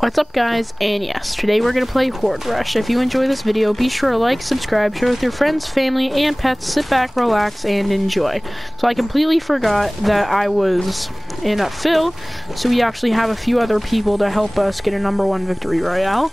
What's up guys, and yes, today we're going to play Horde Rush. If you enjoy this video, be sure to like, subscribe, share with your friends, family, and pets, sit back, relax, and enjoy. So I completely forgot that I was in a Phil, so we actually have a few other people to help us get a number one victory royale.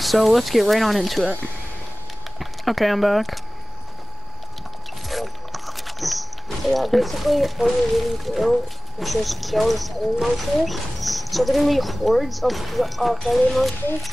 So let's get right on into it. Okay, I'm back. Yeah, basically all you really do is just kill the feather monsters. So there are gonna be hordes of uh, feather monsters.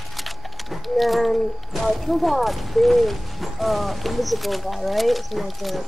And then, uh, you know that big, uh, invisible guy, right? Something like that.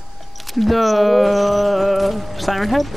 The Siren Head?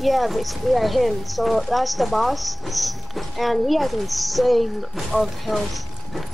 Yeah, basically, yeah, him. So that's the boss. And he has insane of health.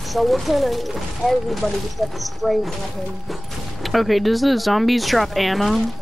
So we're gonna need everybody to start spraying at him. Okay, does the zombies drop ammo?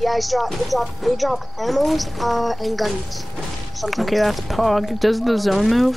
Yeah, it's drop, they drop, they drop ammos, uh, and guns. Sometimes. Okay, that's Pog. Does the zone move?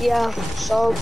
Yeah, so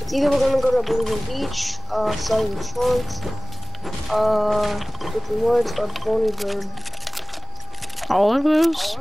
it's either we're gonna go to Bolivian Beach, uh, Southern Trunks, uh, Brooklyn Woods, or Boney Bird. All of those?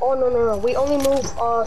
Oh no no no, we only move uh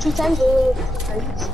two times. We only move two times.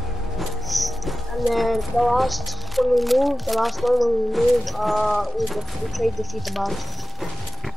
And then the last when we move, the last one when we move, uh, we we to defeat the boss.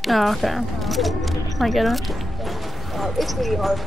Oh, okay. I get it. Uh, it's really hard.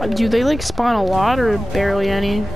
Uh, Do they like spawn a lot or barely any?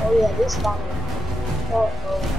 Oh yeah, this one. Oh, oh.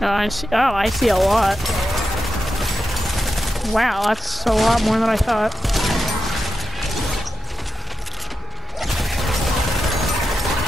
Oh, I see. Oh, I see a lot. Wow, that's a lot more than I thought.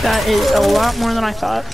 That is a lot more than I thought.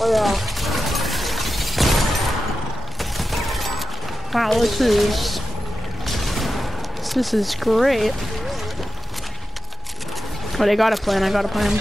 Oh yeah. Wow, this is this is great. But I got a plan. I got a plan.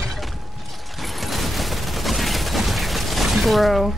Bro.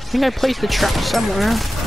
I think I placed the trap somewhere.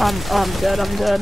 I'm I'm dead, I'm dead.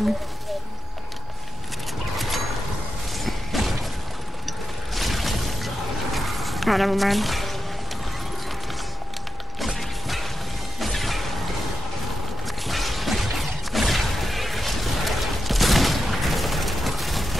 Oh, never mind.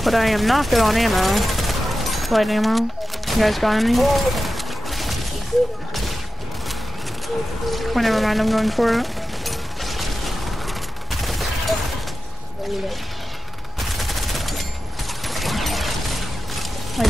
But I am not good on ammo. Light ammo. You guys got any? Oh, never mind, I'm going for it.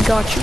Got you.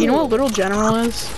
You know what Little General is?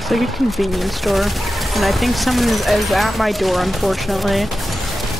It's like a convenience store. And I think someone is, is at my door, unfortunately.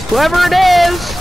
Whoever it is!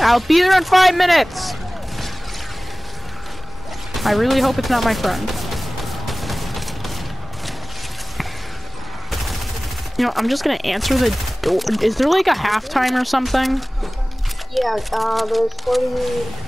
I'll be there in five minutes! I really hope it's not my friend. You know, I'm just gonna answer the door. Is there like a halftime or something? Yeah, uh, there's 40,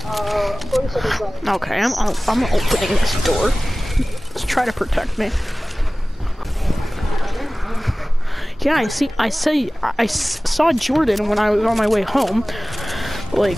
uh, 40 seconds left. Okay, I'm I'm opening this door. Let's try to protect me. Yeah, I see. I say I, saw Jordan when I was on my way home. Like,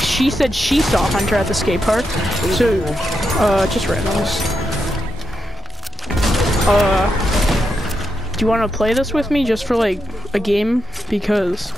she said she saw Hunter at the skate park. So, uh, just randoms. Uh, do you want to play this with me just for like a game because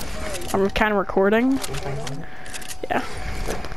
I'm kind of recording? Yeah.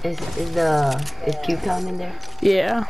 Is is the is Cube Town in there? Yeah.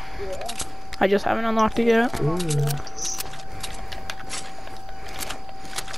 I just haven't unlocked it yet. Mm.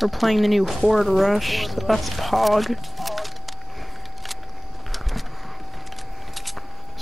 We're playing the new Horde Rush. So that's Pog.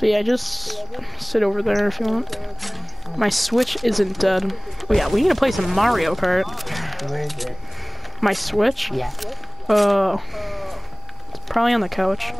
So yeah, just sit over there if you want. My Switch isn't dead. Oh yeah, we need to play some Mario Kart. Where is it? My Switch? Yeah. Uh, it's probably on the couch.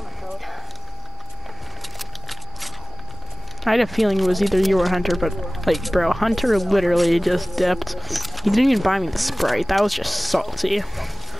I had a feeling it was either you or Hunter, but like, bro, Hunter literally just dipped. He didn't even buy me the Sprite. That was just salty.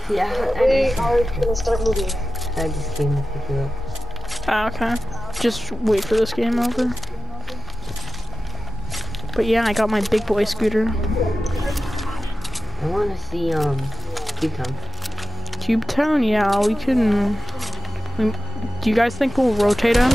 Yeah. We I, are gonna start moving. I just came to pick you up. Ah, okay. Just wait for this game over. But yeah, I got my big boy scooter. I want to see um Cube Town. Cube Town, yeah, we can. we- do you guys think we'll rotate him?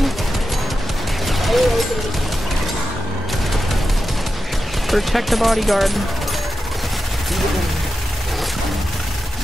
Protect the bodyguard.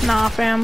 Nah, fam.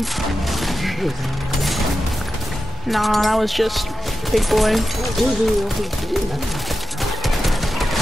Nah, that was just big boy.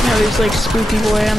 No, he's like spooky boy I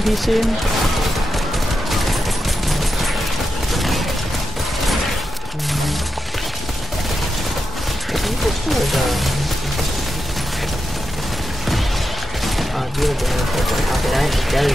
jelly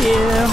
Yeah.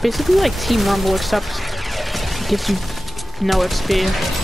Basically like Team Rumble, except it gives you no XP.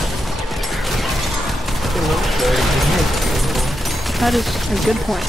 That is a good point.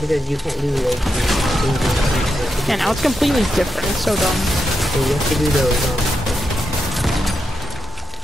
Because you can't do like Yeah, now it's completely different. It's so dumb. So you have to do those um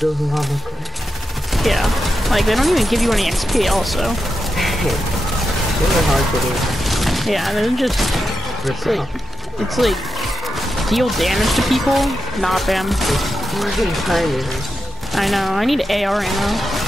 those lava clips. Yeah. Like, they don't even give you any XP also. Are hard to Yeah, they're just, it's like, it's like, deal damage to people? Nah, fam. Fucking time is I know, I need AR ammo.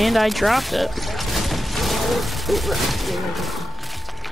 And I dropped it.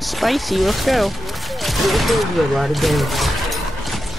Spicy, let's go.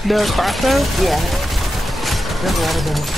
The crossbow? Yeah. There's a lot of damage.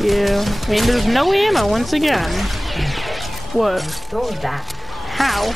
Yeah. And there's no ammo once again. What? That. How?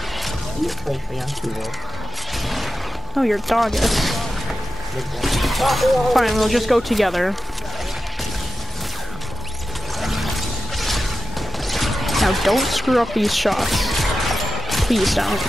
Oh, you're is. Fine, we'll just go together. Now don't screw up these shots. Please don't.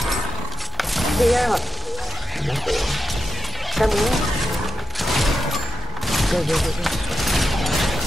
Yeah.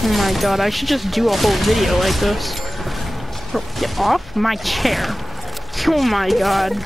Oh my god, I should just do a whole video like this. Get off my chair. Oh my god.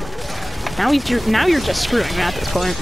Now he's now you're just screwing me at this point.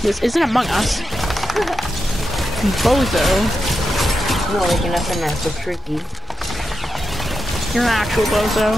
This isn't Among Us. Bozo. No, like nothing that's so tricky. You're an actual bozo.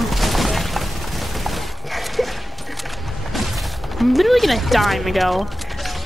I'm literally gonna die, Miguel.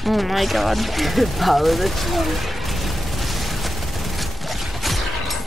Oh my god. Follow the storm.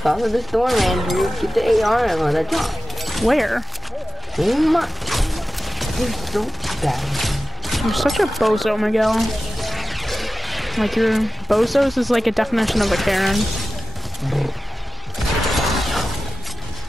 Follow the storm, Andrew. Get the AR ammo. That's all. Where? Oh my. You're so bad. You're such a bozo, Miguel. Like your bozos is like a definition of a Karen.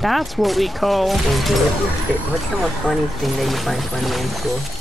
That's what we call Andrew, what's, your, fa- the most funniest thing that you find funny in school?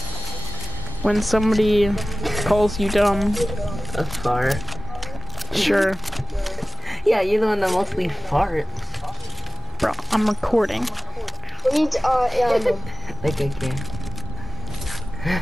when somebody calls you dumb. A fart. Sure. Yeah, you're the one that mostly farts. Bro, I'm recording. We need to, uh, um, Like I.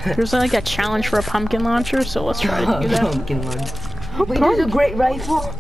There's like a challenge for a pumpkin launcher, so let's try to do that. Pumpkin one. Wait, there's a great rifle?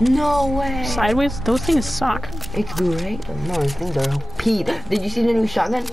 No way. Sideways? Those things suck. It's great. No, these things are OP. Did you see the new shotgun?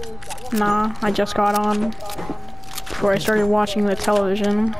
Nah, I just got on before I started watching the television.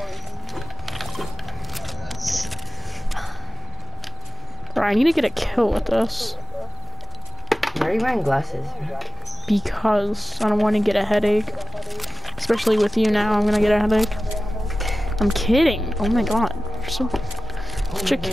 Bro, I need to get a kill with this Why are you wearing glasses? because I don't want to get a headache. Especially with you now, I'm gonna get a headache. I'm kidding. Oh my god. You're so kid.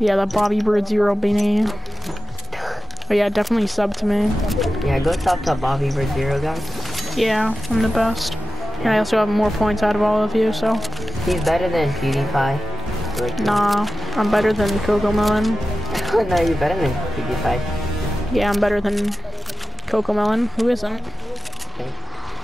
Yeah, that Bobby Bird Zero beanie. Oh yeah, definitely sub to me. Yeah, go top to Bobby Bird zero guys. Yeah, I'm the best. And I also have more points out of all of you, so. He's better than PewDiePie. Like, Nah, I'm better than Coco Melon. no, you're better than PewDiePie. Yeah, I'm better than Coco Melon. Who isn't?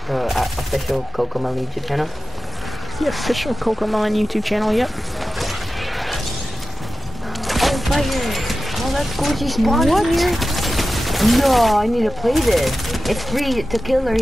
The uh, official Coco Melon YouTube channel. The official Coco Melon YouTube channel, yep. She spawned What? here. No, I need to play this. It's free to kill her.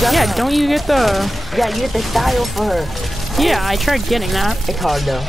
Yeah, don't you get the... Yeah, you get the style for her. Yeah, I tried getting that. It's hard though.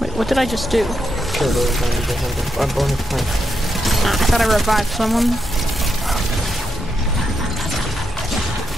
Wait, what did I just do? Kill those zombies or something. Or bonus points. Ah, I thought I revived someone.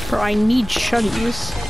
Bro, I need chuggies.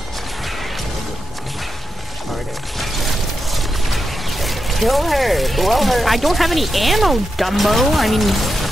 Kill her. Blow her. I don't have any ammo, Dumbo. I mean,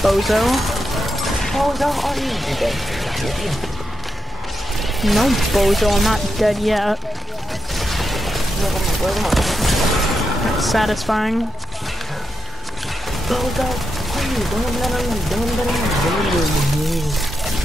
Bozo. Bozo, no. Oh, you dead. No, Bozo, I'm not dead yet. Blow them up. That's satisfying. Go, go. Please, don't let them, don't.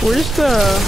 Where's the,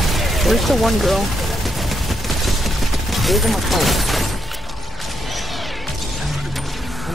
where's the one girl? Give them a point.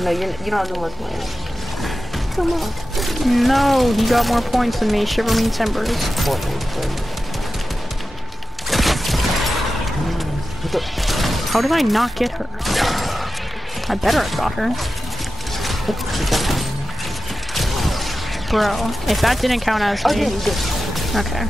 No, you're, you don't have no much points. Come on. No, he got more points than me. Shiver me timbers. Four points. How did I not get her? I better have got her. Bro, if that didn't count as me. yeah, you did. Okay.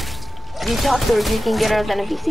You talk to her, you can get her as an NPC.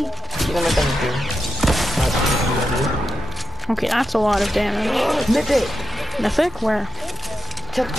You don't let them Okay, that's a lot of damage. do. Mythic! Mythic? Where? Chuck.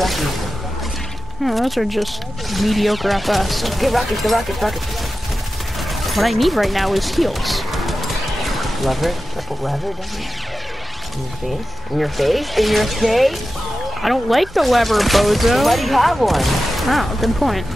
Oh, those are just mediocre at best. Get rockets, get rockets, rockets. What I need right now is heals. Lever, triple lever, doesn't? In your face? In your face? In your face? I don't like the lever, bozo. Why do you have one? Oh, good point.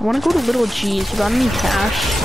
I want to go to Little G's. You got any cash?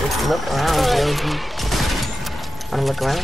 Just look around, baby. Wanna look around?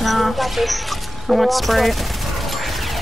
Nah, I want Sprite.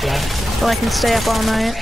Yeah. So I can stay up all night.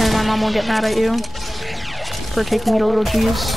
And my mom will get mad at you for taking me to Little G's.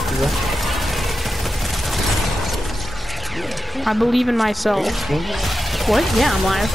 I believe in myself. What? Yeah, I'm live.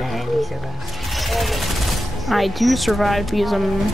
And he survived. I do survive because I'm...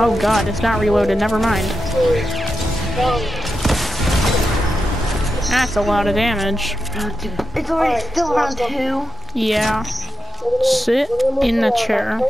Oh god, it's not reloaded. Never mind. That's a lot of damage. It's already still around two. Yeah. Sit in the chair.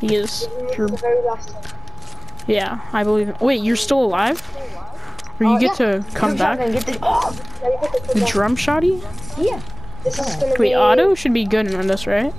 He is. You're, The very last time. yeah, I believe. Wait, you're still alive? Or you get to come back? The, Now you get the The drum shotty? yeah. This is gonna Wait, auto should be good on this, right?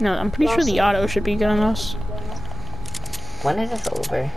No, I'm pretty sure the auto should be good on this. When is this over?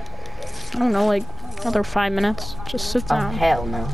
I don't know, like another five minutes. Just sit down. Oh, down. hell no.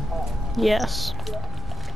Yes.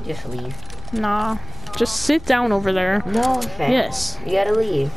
Just leave. Nah. Just sit down over there. No, fam. Yes. You gotta leave.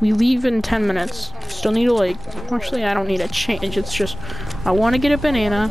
We leave in 10 minutes. Still need to like, actually I don't need a change. It's just, I want to get a banana.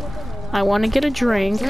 I want to get a drink.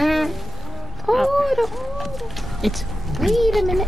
Oh, It's, wait a minute.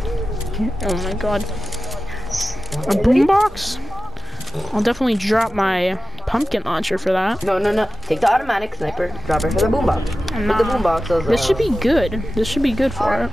oh my god. A boombox? I'll definitely drop my pumpkin launcher for that. No, no, no. Take the automatic sniper, drop it for the boombox. Nah. With the boombox, This should be good. This should be good for it.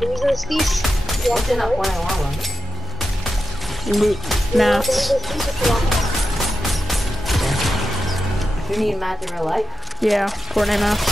These are these. You not one I want one. Loot mats. These are these if you want. If you need math in real life, Yeah, Fortnite mats.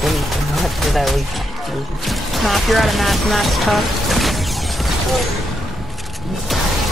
can not for that. Nah, if you're out of mats, and that's tough.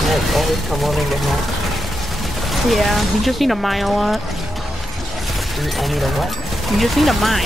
Yeah, always come over and get math. Yeah, you just need to mine a lot. I need a what? You just need to mine.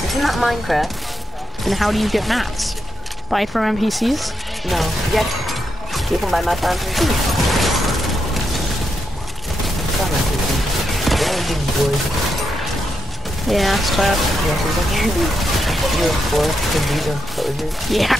Is not that Minecraft. And how do you get mats? Buy it from NPCs? No. Yes. You can buy math on PC. It's on my PC. Very big boy. Yeah, it's tough. Like you're forced to do the. Yeah.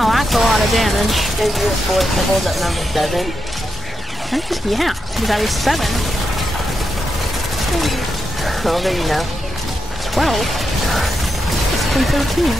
Oh, that's a lot of damage. Then you're forced to hold up number seven. That's- Yeah, because I was 7. How old are you now? 12. It's been 13.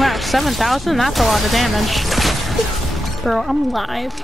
Wow, 7,000? That's a lot of damage. Bro, I'm live.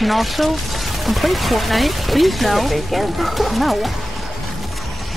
And also, I'm playing Fortnite. Please no. No.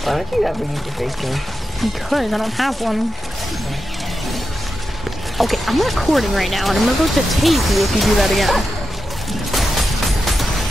Why don't you ever use your face cam? Because I don't have one. Okay, I'm recording right now, and I'm about to tase you if you do that again.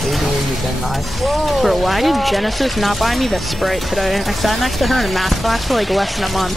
Maybe when you're done live. Bro, why did Genesis not buy me the Sprite today? I sat next to her in math class for like less than a month.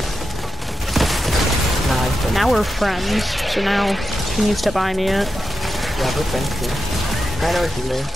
Nah. Now we're friends, so now she needs to buy me it. Yeah, we're friends too. I know where you live.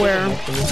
Where? Next to you.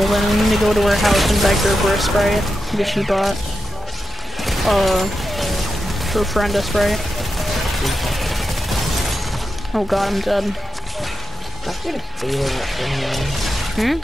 Well, then I need to go to her house and beg her for a Sprite that she bought, uh, her friend a Sprite. Oh god, I'm dead. I'm scared of stealing it from Hmm?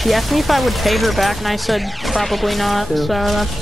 She asked me if I would pay her back, and I said probably not. Who? So that's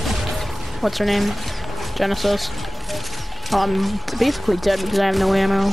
what's her name, Genesis. Oh, I'm basically dead because I have no ammo.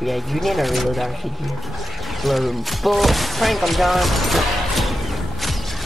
Yeah, you need a reload RPG. Bull, prank, I'm done.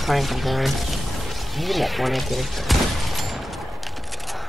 Prank, I'm done. You can get one I get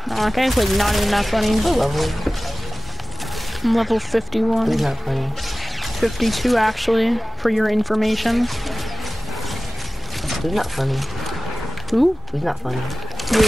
No, that guy's like not even that funny. So lovely. I'm level 51, Who's not funny? 52 actually, for your information. Who's not funny? Who? Who's not funny? You.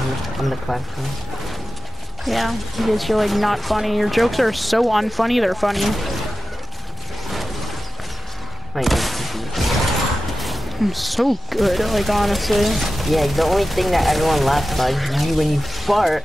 I'm the, I'm the class one. Yeah, because you're like not funny. Your jokes are so unfunny, they're funny. I'm so good, like honestly. Yeah, the only thing that everyone laughs about is you when you fart.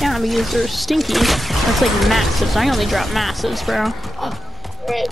Yeah, because they're stinky. That's like massives. I only drop massives, bro.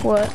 What?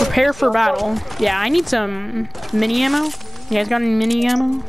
Prepare for battle. Yeah, I need some mini ammo. You guys got any mini ammo?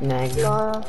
Nice. Uh,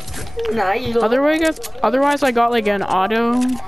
Nice. Otherwise, otherwise I got like an auto, an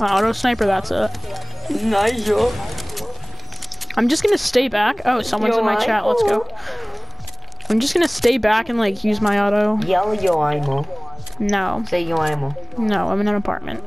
auto sniper. That's it. Nice, yo. I'm just gonna stay back. Oh, someone's Yo, in my chat. Let's go. I'm just gonna stay back and like use my auto. Yell yo imo. No, Say yo imo. no, I'm in an apartment.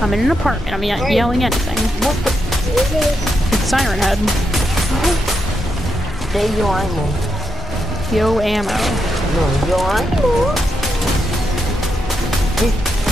I'm in an apartment. I'm ye- yelling anything. What the? It's Siren Head. Say yo imo. Yo ammo. No, yo imo.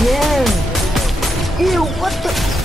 Yeah. Ew, what the?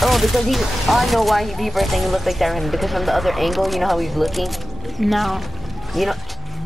Oh, because he, I know why he beeper thing looked like that him. Because from the other angle, you know how he's looking? No. You know,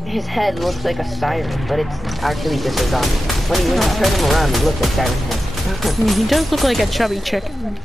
his head looks like a siren, but it's actually just a zombie. When you, when you turn him around, he looks like Siren Head. Mm, he does look like a chubby chicken.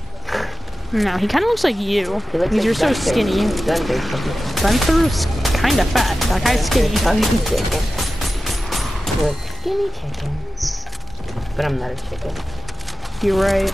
No, he kind of looks like you. He looks Because like you're so skinny. Gunther. Gunther's kind of fat. That guy's skinny. Look, skinny chicken. But I'm not a chicken. You're right.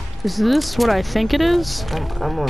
is this what I think it is? I'm, I'm a,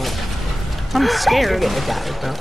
I'm scared. die.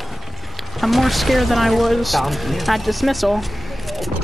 I'm more scared than I was at dismissal.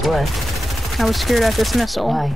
What? I was scared at dismissal Why?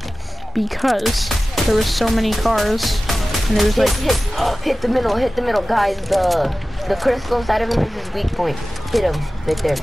because there was so many cars and it was Hit, like hit, hit the middle, hit the middle, guys. The the crystal side of him is his weak point. Hit him, right there.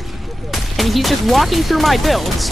and he's just walking through my builds.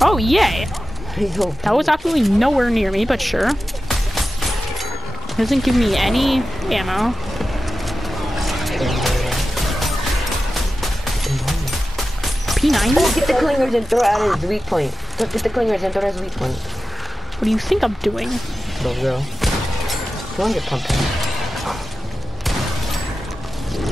Oh yay! That was absolutely nowhere near me, but sure. Doesn't give me any ammo. P90? Oh, get the clingers and throw it at his weak point. Get the clingers and throw it at his weak point. What do you think I'm doing? Don't go. Don't get pumped.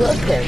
Look him.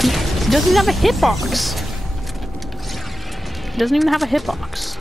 He doesn't have a hitbox. He doesn't even have a hitbox.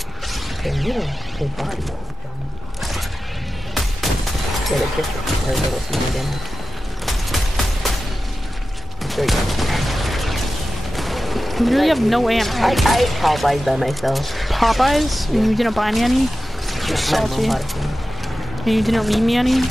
Okay, you don't play body. Dumb. Get it, get it. There's a again. There you go. You really have no ammo. I, I ate Popeyes by myself. Popeyes? And you didn't buy me any? Just salty. bought it for me. And you didn't leave me any?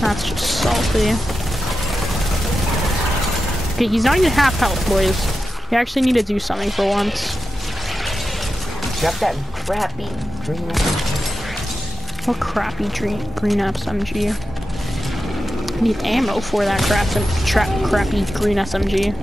That's just salty. Okay, he's not even half health, boys. You actually need to do something for once. Drop that crappy green What crappy green, green SMG? I need ammo for that crap, crappy green SMG.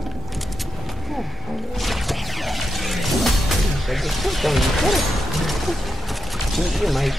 You, you might.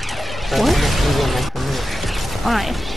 What? What? Why?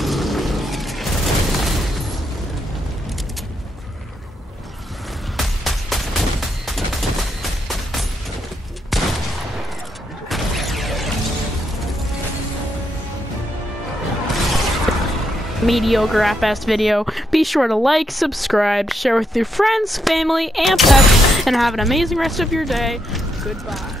Mediocre at best video. Be sure to like, subscribe, share with your friends, family, and pets, and have an amazing rest of your day. Goodbye.